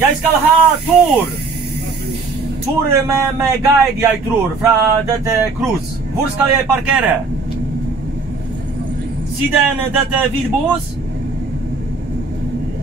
Jeg skal ha tur! Tur med, med guide, jeg tror?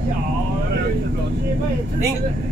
Ja, vet ikke. Ing-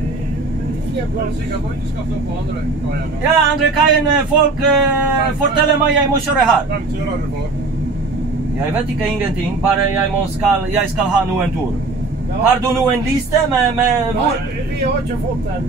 Jeg Du er sikker på at du skal stå på andre kaien? da? Ja, andre kaien eh, folk eh, forteller meg jeg må kjøre her. Hvem kjører du for? Jeg vet ikke ingenting, bare jeg, må jeg skal ha noen tur. Ja. Har du noen liste med, med hvor? Nei, vi har ikke fått den.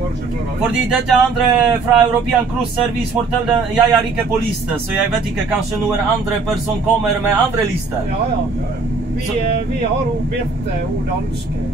Bare sjåfører. Fordi dette andre fra European Cruise Service forteller jeg er ikke på liste, så jeg vet ikke, kanskje noen andre person kommer med andre lister. Ja, ja. Ja, ja. Vi, Så- eh, vi har hun Birte, hun danske.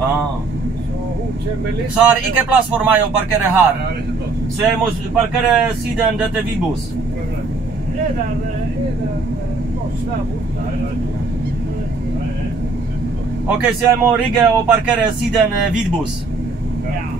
Ah. Så med har parkere Ja, her. det er ikke plass. Så jeg må parkere siden dette Vibos. Prøv det. Det er det plass der borte? Nei, det Ok, siamo righe a parcare a Siden Vidbus. Yeah.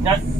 No,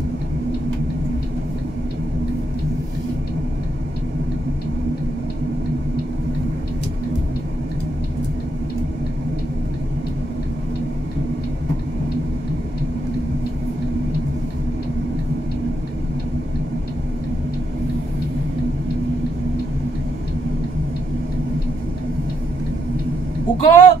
Hoeko!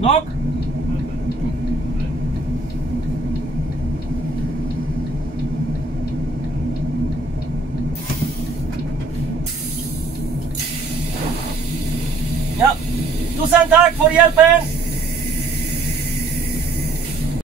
Nok! Ja, Dus een dag voor je helpen!